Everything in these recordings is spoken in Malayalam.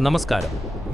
നമസ്കാരം.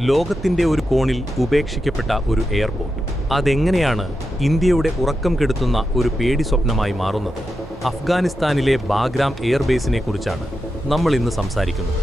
ലോകത്തിന്റെ ഒരു കോണിൽ ഉപേക്ഷിക്കപ്പെട്ട ഒരു എയർപോർട്ട്. അതെങ്ങനെയാണ് ഇന്ത്യയുടെ ഉറക്കം കെടുത്തുന്ന ഒരു പേടി സ്വപ്നമായി മാറുന്നത്? അഫ്ഗാനിസ്ഥാനിലെ ബാഗ്രാം എയർബേസിനെ കുറിച്ചാണ് നമ്മൾ ഇന്ന് സംസാരിക്കുന്നത്.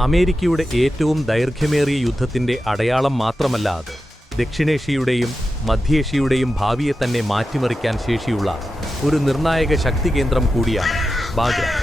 അമേരിക്കയുടെ ഏറ്റവും ദൈർഘ്യമേറിയ യുദ്ധത്തിന്റെ അടയാളം മാത്രമല്ല അത്. ദക്ഷിണേഷ്യയുടെയും മധ്യേഷ്യയുടെയും ഭാവിയെ തന്നെ മാറ്റിമറിക്കാൻ ശേഷിയുള്ള ഒരു നിർണായക ശക്തി കേന്ദ്രം കൂടിയാണ് ബാഗ്രാം.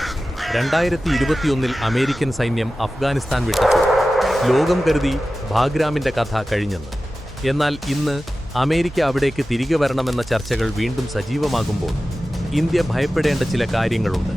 രണ്ടായിരത്തി ഇരുപത്തിയൊന്നിൽ അമേരിക്കൻ സൈന്യം അഫ്ഗാനിസ്ഥാൻ വിട്ടപ്പോൾ ലോകം കരുതി ബാഗ്രാമിന്റെ കഥ കഴിഞ്ഞെന്ന്. എന്നാൽ ഇന്ന് അമേരിക്ക അവിടേക്ക് തിരികെ വരണമെന്ന ചർച്ചകൾ വീണ്ടും സജീവമാകുമ്പോൾ ഇന്ത്യ ഭയപ്പെടേണ്ട ചില കാര്യങ്ങളുണ്ട്.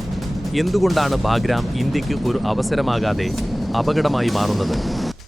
എന്തുകൊണ്ടാണ് ബാഗ്രാം ഇന്ത്യയ്ക്ക് ഒരു അവസരമാകാതെ അപകടമായി മാറുന്നത്?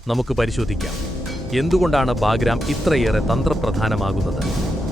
നമുക്ക് പരിശോധിക്കാം. എന്തുകൊണ്ടാണ് ബാഗ്രാം ഇത്രയേറെ തന്ത്രപ്രധാനമാകുന്നത്?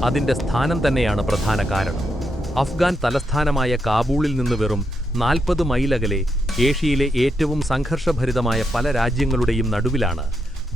അതിന്റെ സ്ഥാനം തന്നെയാണ് പ്രധാന കാരണം. അഫ്ഗാൻ തലസ്ഥാനമായ കാബൂളിൽ നിന്ന് വെറും നാൽപ്പത് മൈലകലെ ഏഷ്യയിലെ ഏറ്റവും സംഘർഷഭരിതമായ പല രാജ്യങ്ങളുടെയും നടുവിലാണ്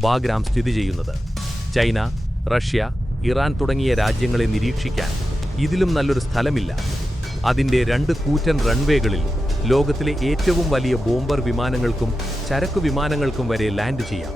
ബാഗ്രാം സ്ഥിതി ചെയ്യുന്നത്. ചൈന റഷ്യ ഇറാൻ തുടങ്ങിയ രാജ്യങ്ങളെ നിരീക്ഷിക്കാൻ ഇതിലും നല്ലൊരു സ്ഥലമില്ല. അതിന്റെ രണ്ട് കൂറ്റൻ റൺവേകളിൽ ലോകത്തിലെ ഏറ്റവും വലിയ ബോംബർ വിമാനങ്ങൾക്കും ചരക്കു വിമാനങ്ങൾക്കും വരെ ലാൻഡ് ചെയ്യാം.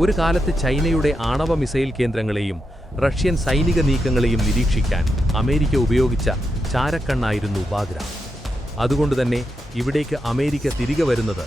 ഒരു കാലത്ത് ചൈനയുടെ ആണവ മിസൈൽ കേന്ദ്രങ്ങളെയും റഷ്യൻ സൈനിക നീക്കങ്ങളെയും നിരീക്ഷിക്കാൻ അമേരിക്ക ഉപയോഗിച്ച ചാരക്കണ്ണായിരുന്നു ബാഗ്രാം. അതുകൊണ്ടുതന്നെ ഇവിടേക്ക് അമേരിക്ക തിരികെ വരുന്നത്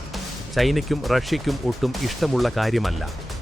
ചൈനയ്ക്കും റഷ്യയ്ക്കും ഒട്ടും ഇഷ്ടമുള്ള കാര്യമല്ല.